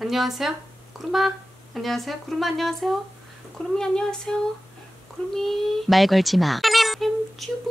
안녕하세요. 구름아. 안녕하세요. 구름아 안녕하세요. 구름이 안녕하세요. 구름이. 말 걸지 마. 햄튜브.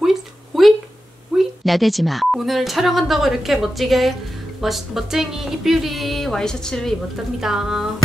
호잇 호잇 호잇. 나대지 마. 오늘 촬영한다고 이렇게 멋지게 멋, 멋쟁이 이뷰리 와이셔츠를 입었답니다.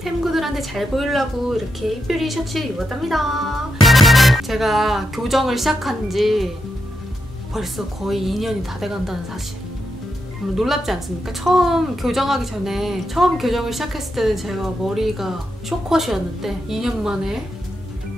템구들한테 잘 보이려고 이렇게 이뷰리 셔츠 입었답니다. 제가 교정을 시작한 지 벌써 거의 2년이 다 돼간다는 사실. 음, 놀랍지 않습니까? 처음 교정하기 전에 처음 교정을 시작했을 때는 제가 머리가 쇼컷이었는데 2년 만에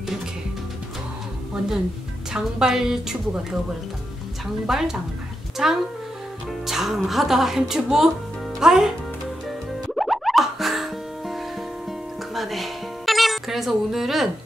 이렇게 완전 장발 튜브가 되어버렸다. 장발 장발 장 장하다 햄튜브 발 아. 그만해. 그래서 오늘은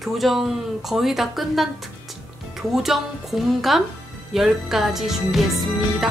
교정 거의 다 끝난 특집 교정 공감 10가지 준비했습니다.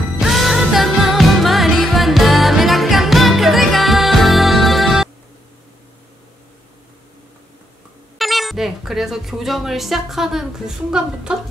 네, 그래서 교정을 시작하는 그 순간부터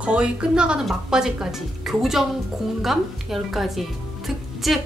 거의 끝나가는 막바지까지 교정 공감 10가지 특집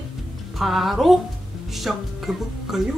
바로 시작해볼까요?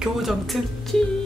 교정 특집.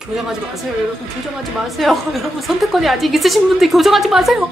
교정하지 마세요. 여러분 교정하지 마세요. 여러분 선택권이 아직 있으신 분들 교정하지 마세요.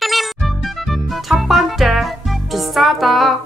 첫 번째 비싸다.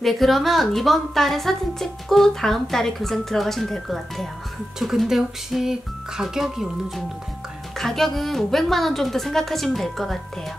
네 그러면 이번 달에 사진 찍고 다음 달에 교정 들어가시면 될 것 같아요. 저 근데 혹시 가격이 어느 정도 될까요? 가격은 500만 원 정도 생각하시면 될 것 같아요.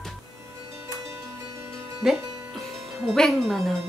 네? 500만 원.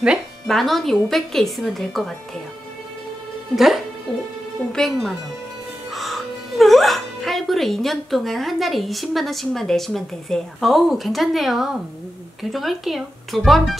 네? 만 원이 500개 있으면 될 것 같아요. 네? 오, 500만 원. 할부로 2년 동안 한 달에 20만 원씩만 내시면 되세요. 어우 괜찮네요. 음, 교정할게요. 두 번째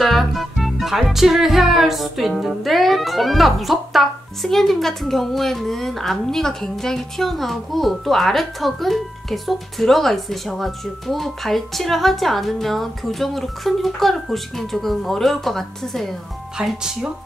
발치를 해야 할 수도 있는데 겁나 무섭다 승현님 같은 경우에는 앞니가 굉장히 튀어나오고 또 아래턱은 이렇게 쏙 들어가 있으셔가지고 발치를 하지 않으면 교정으로 큰 효과를 보시긴 조금 어려울 것 같으세요 발치요?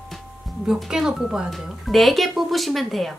몇 개나 뽑아야 돼요? 4개 뽑으시면 돼요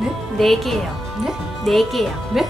네? 4개요 네? 4개요 네?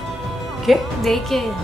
개? 4개예요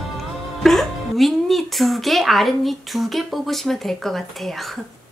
윗니 2개, 아랫니 2개 뽑으시면 될 것 같아요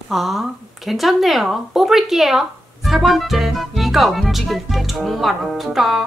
아, 괜찮네요. 뽑을게요. 세 번째, 이가 움직일 때 정말 아프다.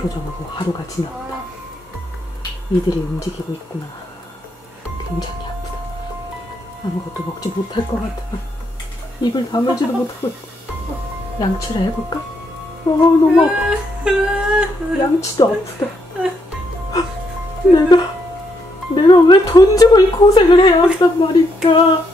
교정하고 하루가 지났다. 이들이 움직이고 있구나. 굉장히 아프다. 아무것도 먹지 못할 것 같아. 입을 다물지도 못하고. 양치를 해볼까? 아 너무 아파. 양치도 아프다. 내가 내가 왜 돈 주고 이 고생을 해야 한단 말일까?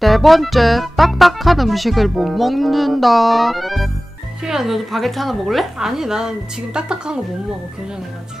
네 번째, 딱딱한 음식을 못 먹는다. 희야 너도 바게트 하나 먹을래? 아니 난 지금 딱딱한 거 못 먹어 교정해가지고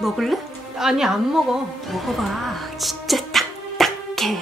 먹을래? 아니 안 먹어 먹어봐 진짜 딱딱해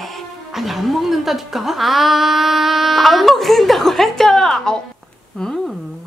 아니, 안 먹는다니까? 아... 안 먹는다고 했잖아. 어. 음...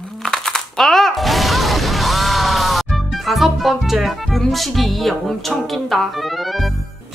아! 다섯 번째, 음식이 이에 엄청 낀다.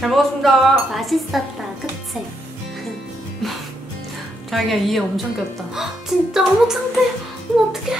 잘 먹었습니다. 맛있었다. 그치? 자기야 이에 엄청 꼈다. 진짜? 어머 창피해. 어머 어떡해.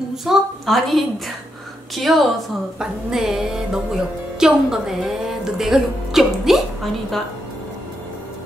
웃어? 아니 귀여워서. 맞네. 너무 역겨운 거네. 너 내가 역겹니? 아니 나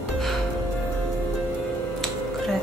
그래.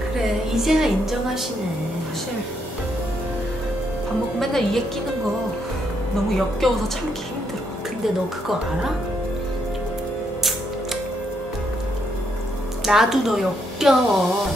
그래 이제야 인정하시네 밥 먹고 맨날 이에 끼는 거 너무 역겨워서 참기 힘들어 근데 너 그거 알아? 나도 너 역겨워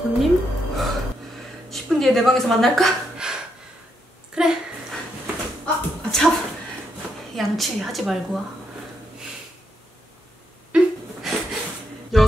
손님? 10분 뒤에 내 방에서 만날까? 그래 아, 아, 참 양치 하지 말고 와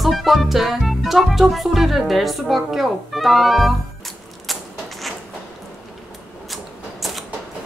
여섯 번째, 쩝쩝 소리를 낼 수밖에 없다.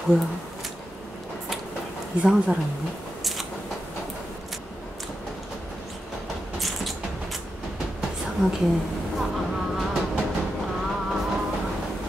뭐야? 이상한 사람이네. 이상하게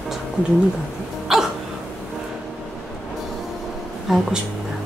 자꾸 눈이 가네. 알고 싶다.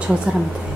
저 사람에 대해.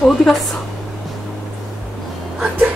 어디 갔어? 안 돼.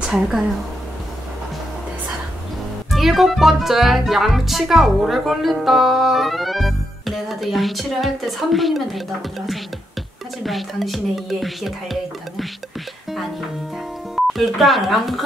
잘 가요. 내 사랑. 일곱 번째, 양치가 오래 걸린다. 네, 다들 양치를 할 때 3분이면 된다고들 하잖아요. 하지만 당신의 이에 이게 달려있다면 아닙니다. 일단 양치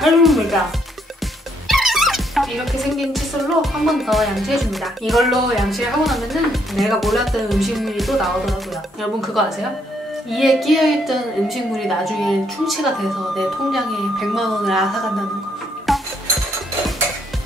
해줍니다. 이렇게 생긴 칫솔로 한 번 더 양치해줍니다. 이걸로 양치를 하고 나면은 내가 몰랐던 음식물이 또 나오더라고요. 여러분 그거 아세요? 이에 끼어있던 음식물이 나중에 충치가 돼서 내 통장에 100만 원을 앗아간다는 거.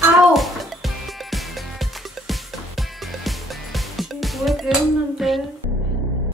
아우! 왜 배웠는데?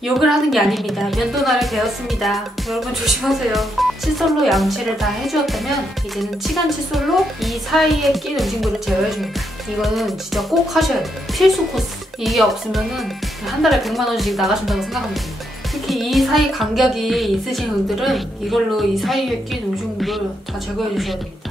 욕을 하는 게 아닙니다. 면도날을 배웠습니다. 여러분 조심하세요. 칫솔로 양치를 다 해주었다면 이제는 치간 칫솔로 이 사이에 낀 음식물을 제어해줍니다. 이거는 진짜 꼭 하셔야 돼요. 필수 코스. 이게 없으면은 한 달에 100만 원씩 나가신다고 생각하면 됩니다. 특히 이 사이 간격이 있으신 분들은 이걸로 이 사이에 낀 음식물을 다 제거해 주셔야 됩니다.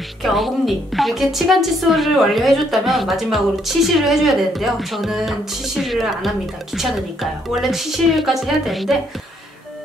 이렇게 어금니 이렇게 치간 칫솔을 완료해줬다면 마지막으로 치실을 해줘야 되는데요. 저는 치실을 안 합니다. 귀찮으니까요. 원래 치실까지 해야 되는데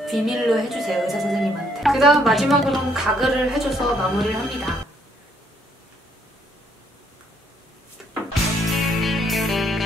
비밀로 해주세요 의사 선생님한테. 그 다음 마지막으로는 가글을 해줘서 마무리를 합니다.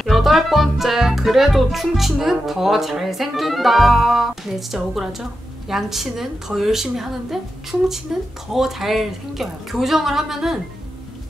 여덟 번째, 그래도 충치는 더 잘생긴다. 네, 진짜 억울하죠? 양치는 더 열심히 하는데 충치는 더 잘 생겨요. 교정을 하면은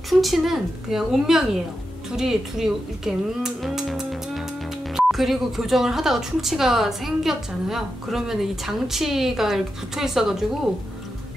충치는 그냥 운명이에요. 둘이 둘이 이렇게 음, 음, 음. 그리고 교정을 하다가 충치가 생겼잖아요. 그러면 이 장치가 이렇게 붙어 있어가지고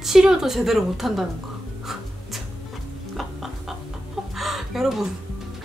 치료도 제대로 못 한다는 거. 여러분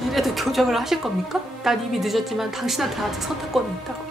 이래도 교정을 하실 겁니까? 난 이미 늦었지만 당신한테 아직 선택권이 있다고.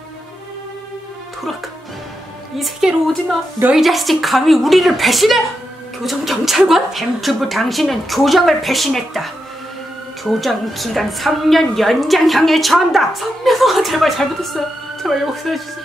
이 세계로 오지 마. 너희 자식 감히 우리를 배신해? 교정 경찰관? 햄튜브 당신은 교정을 배신했다. 교정 기간 3년 연장형에 처한다. 3년 동안 제발 잘못했어요. 제발 용서해 주세요.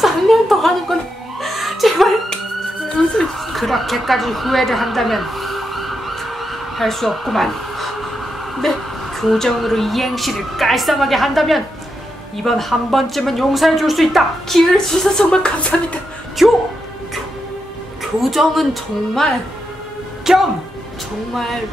3년 더 하는 건 제발 용서해 주세요. 그렇게까지 후회를 한다면 할 수 없구만. 네. 교정으로 이행시를 깔쌈하게 한다면 이번 한 번쯤은 용서해 줄 수 있다. 기회를 주셔서 정말 감사합니다. 교! 교정은 정말 경! 정말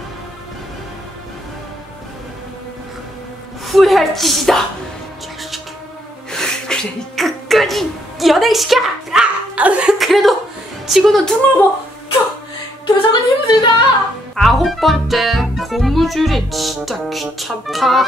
후회할 짓이다. 자식. 그래 끝까지 연행시켜. 아! 그래도 지구는 둥글고 교, 교정은 힘들다. 아홉 번째 고무줄이 진짜 귀찮다.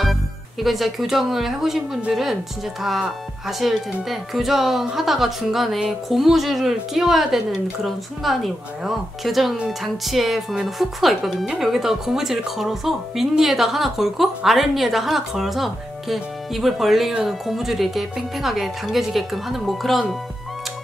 이거 진짜 교정을 해보신 분들은 진짜 다 아실 텐데 교정하다가 중간에 고무줄을 끼워야 되는 그런 순간이 와요. 교정 장치에 보면 후크가 있거든요. 여기다가 고무줄을 걸어서 윗니에다 하나 걸고 아랫니에다 하나 걸어서 이렇게 입을 벌리면 고무줄이 이렇게 팽팽하게 당겨지게끔 하는 뭐 그런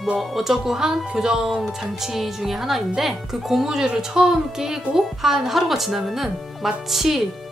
뭐 어쩌고 한 교정 장치 중에 하나인데 그 고무줄을 처음 끼고 한 하루가 지나면은 마치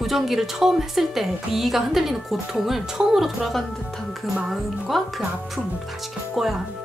교정기를 처음 했을 때그 이가 흔들리는 고통을 처음으로 돌아가는 듯한 그 마음과 그 아픔을 다시 겪어야 합니다.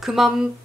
그 마음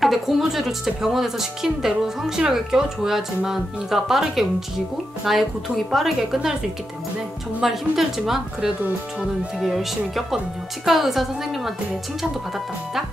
근데 고무줄을 진짜 병원에서 시킨 대로 성실하게 껴줘야지만 이가 빠르게 움직이고 나의 고통이 빠르게 끝날 수 있기 때문에 정말 힘들지만 그래도 저는 되게 열심히 꼈거든요. 치과 의사 선생님한테 칭찬도 받았답니다.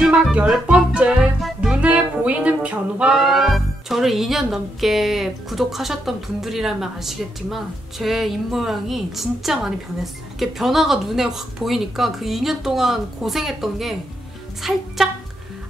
마지막 열 번째 눈에 보이는 변화. 저를 2년 넘게 구독하셨던 분들이라면 아시겠지만 제 입모양이 진짜 많이 변했어요. 이렇게 변화가 눈에 확 보이니까 그 2년 동안 고생했던 게 살짝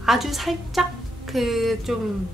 아주 살짝 그 좀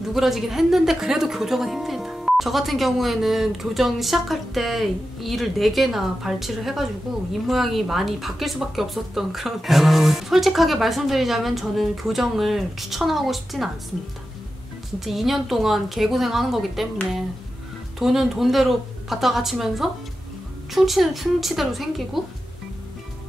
누그러지긴 했는데 그래도 교정은 힘들다. 저 같은 경우에는 교정 시작할 때 이를 4개나 발치를 해가지고 입 모양이 많이 바뀔 수밖에 없었던 그런 솔직하게 말씀드리자면 저는 교정을 추천하고 싶지는 않습니다. 진짜 2년 동안 개고생하는 거기 때문에 돈은 돈대로 받다 갇히면서 충치는 충치대로 생기고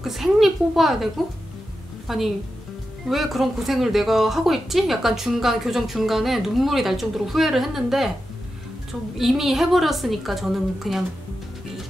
그 생리 뽑아야 되고 아니 왜 그런 고생을 내가 하고 있지? 약간 중간 교정 중간에 눈물이 날 정도로 후회를 했는데 좀 이미 해버렸으니까 저는 그냥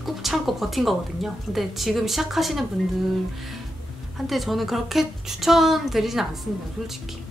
꾹 참고 버틴 거거든요. 근데 지금 시작하시는 분들한테 저는 그렇게 추천드리진 않습니다, 솔직히.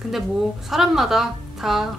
근데 뭐 사람마다 다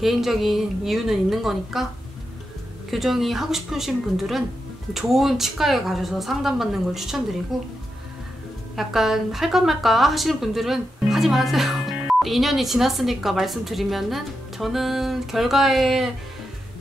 개인적인 이유는 있는 거니까 교정이 하고 싶으신 분들은 좋은 치과에 가셔서 상담받는 걸 추천드리고 약간 할까 말까 하시는 분들은 하지 마세요. 2년이 지났으니까 말씀드리면은 저는 결과에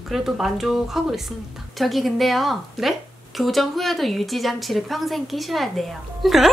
그래도 만족하고 있습니다. 저기 근데요. 네? 교정 후에도 유지장치를 평생 끼셔야 돼요. 네?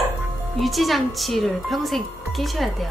유지장치를 평생 끼셔야 돼요.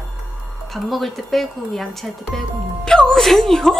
밥 먹을 때 빼고 양치할 때 빼고 평생이요?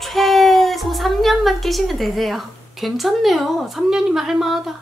최소 3년만 끼시면 되세요. 괜찮네요. 3년이면 할만하다.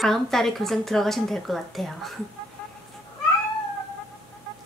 다음 달에 교정 들어가시면 될 것 같아요.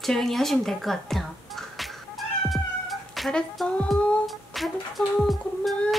조용히 하시면 될 것 같아요. 잘했어. 잘했어. 고마워.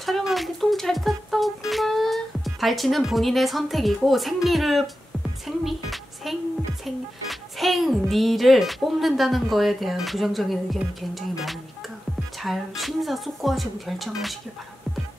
촬영하는데 똥 잘 쌌어. 고마워. 발치는 본인의 선택이고 생리를 생리? 생, 생, 생리를 뽑는다는 거에 대한 부정적인 의견이 굉장히 많으니까 잘 심사숙고하시고 결정하시길 바랍니다.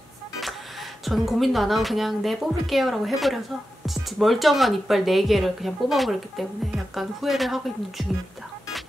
저는 고민도 안 하고 그냥 네 뽑을게요 라고 해버려서 진짜 멀쩡한 이빨 4개를 그냥 뽑아버렸기 때문에 약간 후회를 하고 있는 중입니다.